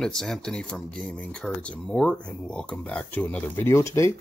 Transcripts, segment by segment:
Everyone, it's Anthony from Gaming Cards and More, and welcome back to another video today.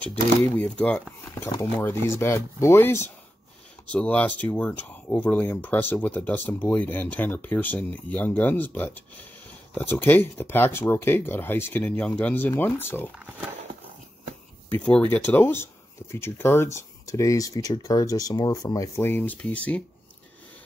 Today we have got a couple more of these bad boys. So the last two weren't overly impressive with the Dustin Boyd and Tanner Pearson Young Guns, but that's okay. The packs were okay. Got a Heiskanen and Young Guns in one, so before we get to those, the featured cards. Today's featured cards are some more from my Flames PC.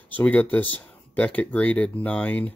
So we got this Beckett graded 9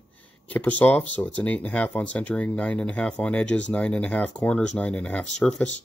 Kiprusoff. So it's an 8.5 on centering, 9.5 on edges, 9.5 corners, 9.5 surface.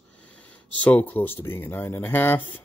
So close to being a 9.5.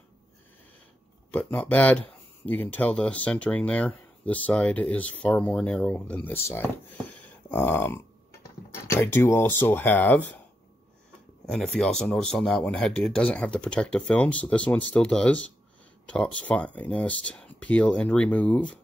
But not bad. You can tell the centering there. This side is far more narrow than this side. Um, I do also have, and if you also notice on that one, it doesn't have the protective film, so this one still does. Topps Finest Peel and Remove.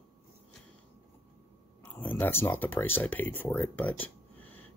And that's not the price I paid for it, but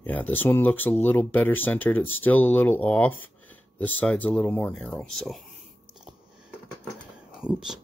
yeah, this one looks a little better centered. It's still a little off. This side's a little more narrow, so. Oops.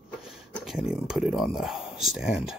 Can't even put it on the stand.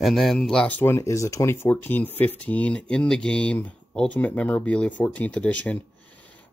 And then last one is a 2014-15 in the game Ultimate Memorabilia 14th edition.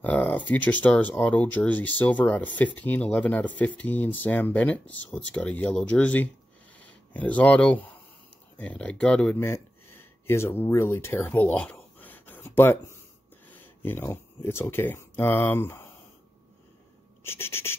Uh, Future Stars Auto Jersey Silver out of 15, 11 out of 15, Sam Bennett. So it's got a yellow jersey. And his auto, and I got to admit, he has a really terrible auto. But, you know, it's okay. Um,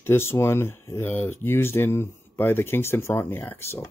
this one, uh, used in by the Kingston Frontenac, so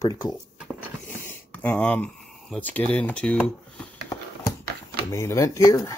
pretty cool. Um, let's get into the main event here.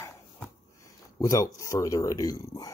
Without further ado,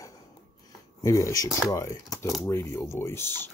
maybe I should try the radio voice.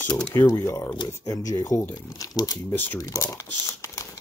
So here we are with MJ Holding Rookie Mystery Box,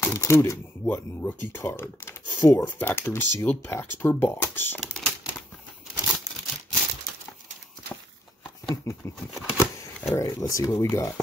including one rookie card, four factory sealed packs per box. All right, let's see what we got.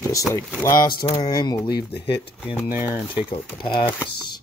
Just like last time, we'll leave the hit in there and take out the packs.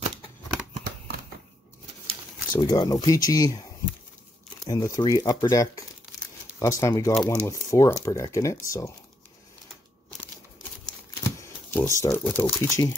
So we got O-Pee-Chee and the three upper deck Last time we got one with four upper deck in it, so we'll start with O-Pee-Chee.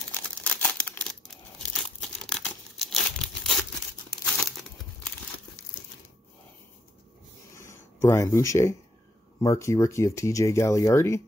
Brian Boucher, marquee rookie of TJ Galiardi,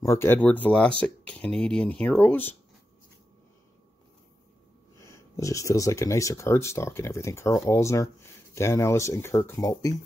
Marc-Edouard Vlasic, Canadian Heroes. This just feels like a nicer card stock and everything. Carl Alzner, Dan Ellis, and Kirk Maltby.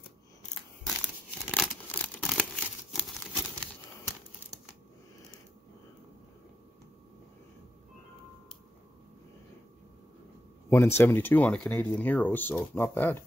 One in 72 on a Canadian hero, so not bad.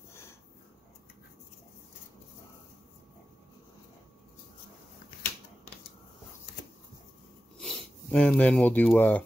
And then we'll do uh,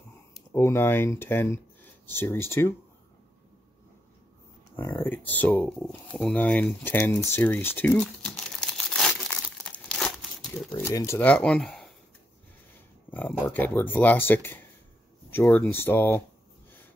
09, 10, Series 2. Alright, so 09, 10, Series 2. Get right into that one. Uh, Marc-Edouard Vlasic, Jordan Staal,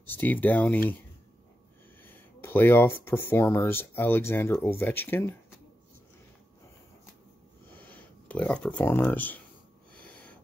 Steve Downie, playoff performers Alexander Ovechkin. Playoff performers.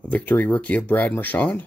Victory rookie of Brad Marchand.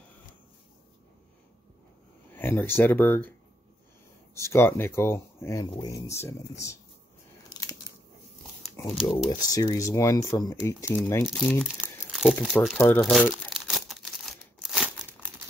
Henrik Zetterberg. Scott Nichol. And Wayne Simmonds. We'll go with Series 1 from 1819. Hoping for a Carter Hart.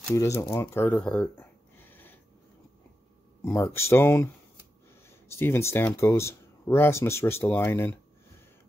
Who doesn't want Carter Hart? Mark Stone. Steven Stamkos, Rasmus Ristolainen,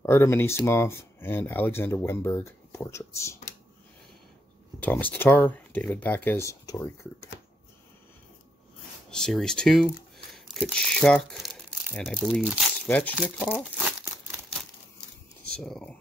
Artem Anisimov, and Alexander Wennberg portraits. Thomas Tatar, David Backes, Torey Krug. Series 2, Tkachuk, and I believe Svechnikov. So,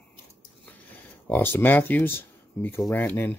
Auston Matthews, Mikko Rantanen,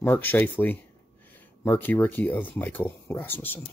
Mark Scheifele, Marquee Rookie of Michael Rasmussen.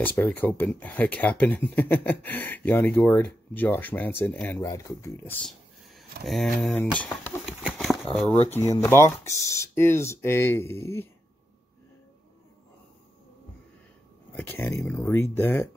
Kasperi Kopen, Kapanen, Yanni Gourde, Josh Manson, and Radko Gudas. And our rookie in the box is a... I can't even read that.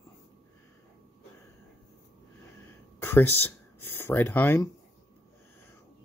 Kris Fredheim.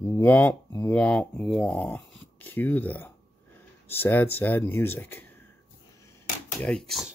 Wah, wah, wah. Cue the sad, sad music. Yikes.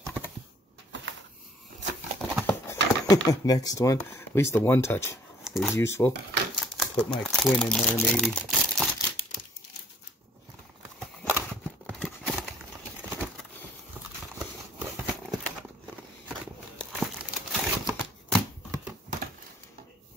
Next one. At least the one touch was useful. Put my Quinn in there, maybe.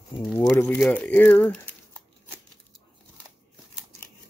What have we got here?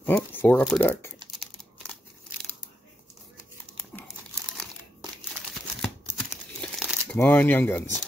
Oh, four upper deck. Come on, Young Guns.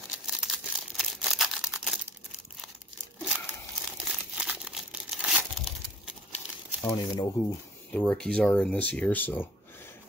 Don't even know who the rookies are in this year, so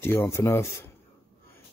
Dion Phaneuf,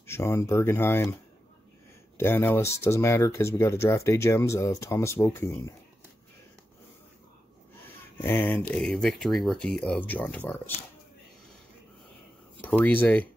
Sean Bergenheim, Dan Ellis, doesn't matter because we got a draft day gems of Tomas Vokoun. And a victory rookie of John Tavares. Parise,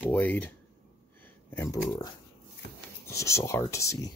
Boyd, and Brewer. Those are so hard to see.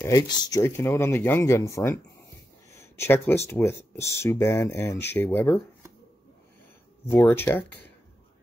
Yikes, striking out on the young gun front. Checklist with Subban and Shea Weber. Voracek,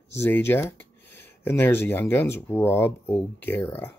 Zajac, and there's a Young Guns, Rob O'Gara.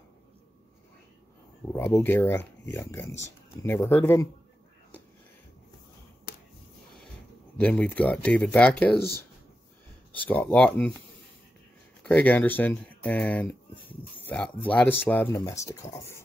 Rob O'Gara, Young Guns. Never heard of him. Then we've got David Backes, Scott Laughton, Craig Anderson, and Vladislav Namestnikov.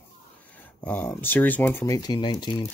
Um, series 1 from 1819.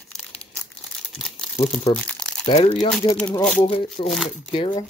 Looking for a better young gun than Rob O'Gara.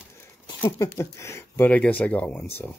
but I guess I got one, so.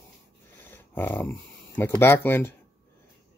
Um, Mikael Backlund,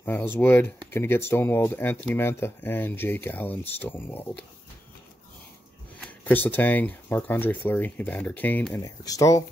Miles Wood, going to get Stonewalled, Anthony Mantha, and Jake Allen Stonewalled. Chris Letang, Marc-Andre Fleury, Evander Kane, and Eric Staal.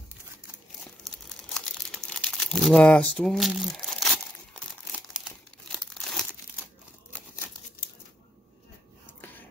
Last one.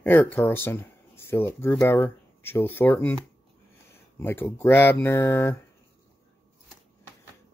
Erik Karlsson, Philipp Grubauer, Joe Thornton, Michael Grabner,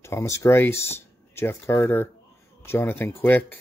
Thomas Greiss, Jeff Carter, Jonathan Quick,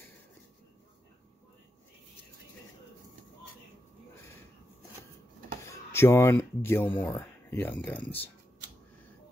John Gilmour, Young Guns.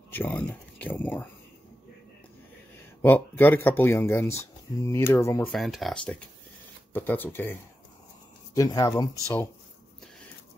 John Gilmour. Well, got a couple Young Guns. Neither of them were fantastic, but that's okay. Didn't have them, so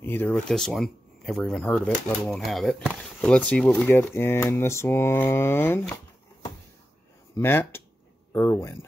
either with this one Never even heard of it, let alone have it. But let's see what we get in this one. Matt Irwin.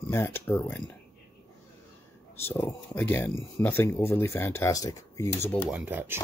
Matt Irwin. So, again, nothing overly fantastic. Reusable one touch.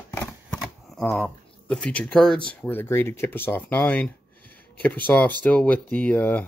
Uh, the featured cards were the graded Kiprusoff 9. Kiprusoff still with the uh,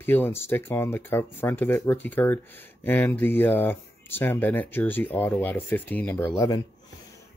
peel and stick on the front of it, rookie card. And the uh, Sam Bennett jersey auto out of 15, number 11.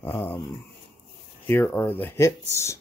Um, here are the hits.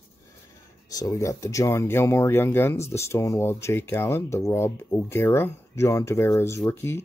So we got the John Gilmour Young Guns, the Stonewall Jake Allen, the Rob O'Gara, John Tavares rookie,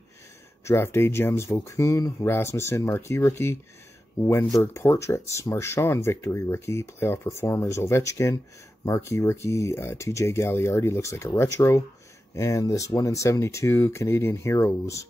Draft Day Gems Vokoun, Rasmussen Marquee rookie, Wennberg Portraits, Marchand Victory rookie, Playoff Performers Ovechkin, Marquee rookie uh, TJ Galiardi looks like a retro, and this 1 in 72 Canadian Heroes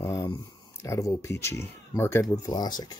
um, out of O-Pee-Chee, Marc-Edouard Vlasic,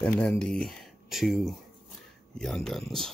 and then the two Young Guns.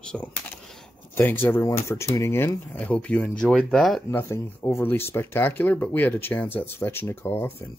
So, thanks everyone for tuning in. I hope you enjoyed that. Nothing overly spectacular, but we had a chance at Svechnikov and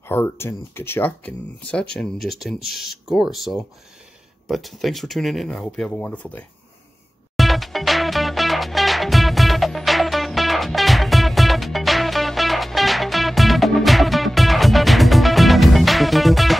Hart and Tkachuk and such, and just didn't score. So, but thanks for tuning in. I hope you have a wonderful day. Thank you.